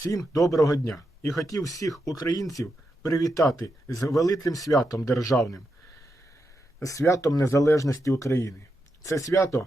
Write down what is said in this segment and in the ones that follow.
Всім доброго дня! І хотів всіх українців привітати з великим святом державним, святом Незалежності України. Це свято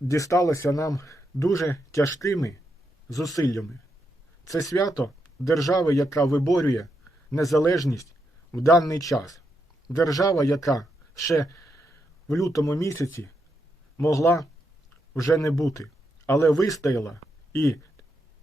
дісталося нам дуже тяжкими зусиллями. Це свято держави, яка виборює незалежність в даний час. Держава, яка ще в лютому місяці могла вже не бути, але вистояла і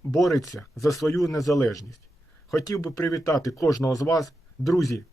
бореться за свою незалежність. Хотів би привітати кожного з вас, друзі,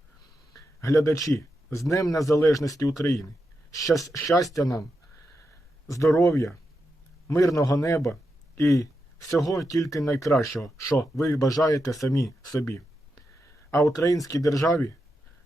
глядачі, з Днем Незалежності України. Щастя нам, здоров'я, мирного неба і всього тільки найкращого, що ви бажаєте самі собі. А українській державі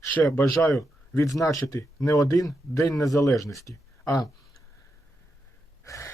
ще бажаю відзначити не один День Незалежності, а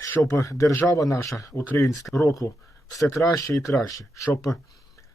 щоб держава наша українська року все краще і краще, щоб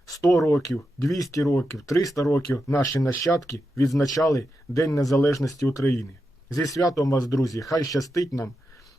100 років, 200 років, 300 років наші нащадки відзначали День Незалежності України. Зі святом вас, друзі, хай щастить нам,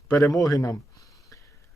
перемоги нам.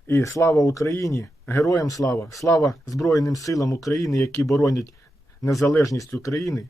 І слава Україні, героям слава, слава Збройним силам України, які боронять незалежність України.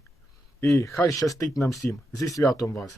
І хай щастить нам всім. Зі святом вас.